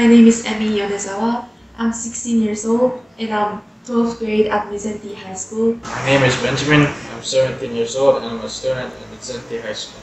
My name is Emi Yonezawa. I'm 16 years old and I'm 12th grade at Mindszenty High School. My name is Benjamin. I'm 17 years old and I'm a student at Mindszenty High School.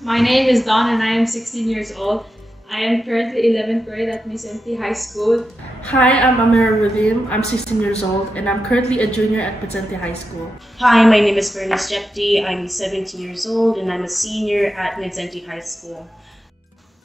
My name is Don and I am 16 years old. I am currently 11th grade at Mindszenty High School. Hi, I'm Amira William. I'm 16 years old and I'm currently a junior at Mindszenty High School. Hi, my name is Bernice Jepti. I'm 17 years old and I'm a senior at Mindszenty High School.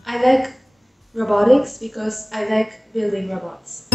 I like robotics because I like building robots.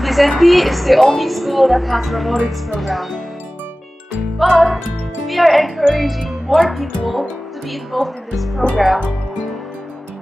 Mindszenty is the only school that has robotics program. But we are encouraging more people to be involved in this program.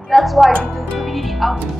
That's why we do community outreach.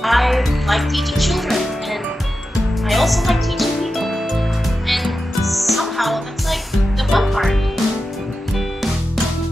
I like teaching children and I also like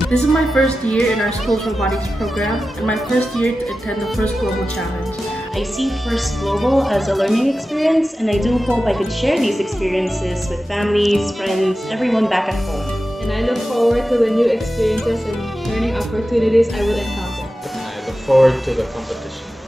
This is my first year in our school's robotics program and my first year to attend the FIRST Global Challenge. I see First Global as a learning experience and I do hope I could share these experiences with families, friends, everyone back at home. And I look forward to the new experiences and learning opportunities I will encounter. And I look forward to the competition.